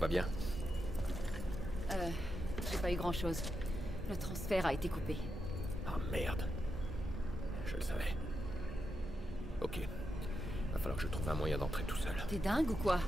va bien Euh, j'ai pas eu grand-chose. Le transfert a été coupé. Ah merde. Je le savais. Ok. Va falloir que je trouve un moyen d'entrer tout seul. T'es dingue ou quoi?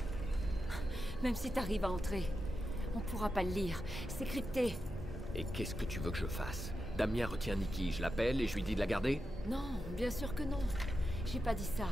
Même si t'arrives à entrer, on pourra pas le lire. C'est crypté. Et qu'est-ce que tu veux que je fasse? Damien retient Nikki, je l'appelle et je lui dis de la garder? Non, bien sûr que non. J'ai pas dit ça.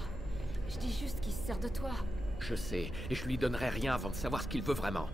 Je dis juste qu'il se sert de toi. Je sais, et je lui donnerai rien avant de savoir ce qu'il veut vraiment.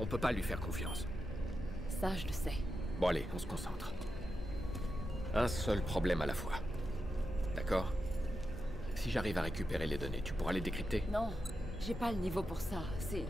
On peut pas lui faire confiance. Ça, je le sais. Bon allez, on se concentre. Un seul problème à la fois. D'accord? Si j'arrive à récupérer les données, tu pourras les décrypter? Non, j'ai pas le niveau pour ça. C'est...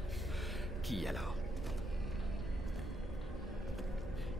Qui alors?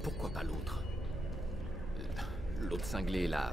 Pourquoi pas l'autre? L'autre cinglé, là...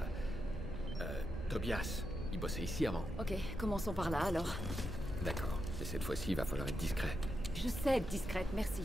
Euh, Tobias. Il bossait ici avant. Ok, commençons par là alors. D'accord. Et cette fois-ci, il va falloir être discret. Je sais être discrète, merci.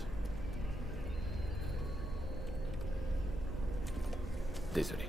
Désolé.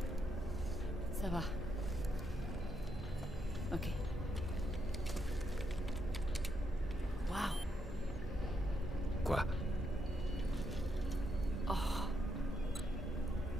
Ça va. Ok. Waouh. Quoi?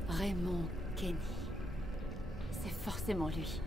Raymond Kenny. C'est forcément lui.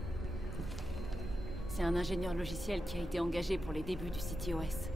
C'est un ingénieur logiciel qui a été engagé pour les débuts du CTOS.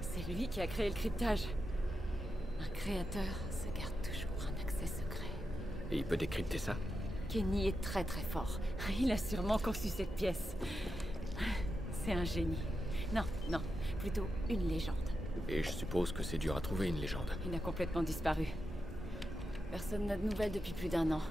C'est lui qui a créé le cryptage. Un créateur se garde toujours un accès secret. Et il peut décrypter ça? Kenny est très très fort. Il a sûrement conçu cette pièce. C'est un génie. Non, non, plutôt une légende. Et je suppose que c'est dur à trouver une légende. Il a complètement disparu. Personne n'a de nouvelles depuis plus d'un an.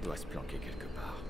Il doit se planquer quelque part.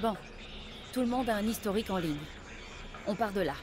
Bon, tout le monde a un historique en ligne. On part de là.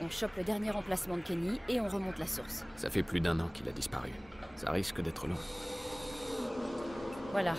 On chope le dernier emplacement de Kenny et on remonte la source. Ça fait plus d'un an qu'il a disparu. Ça risque d'être long. Voilà.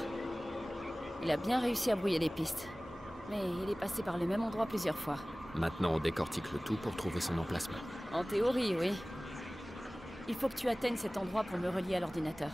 Il a bien réussi à brouiller les pistes. Mais il est passé par le même endroit plusieurs fois. Maintenant, on décortique le tout pour trouver son emplacement. En théorie, oui. Il faut que tu atteignes cet endroit pour me relier à l'ordinateur.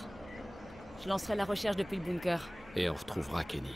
Je lancerai la recherche depuis le bunker. Et on retrouvera Kenny.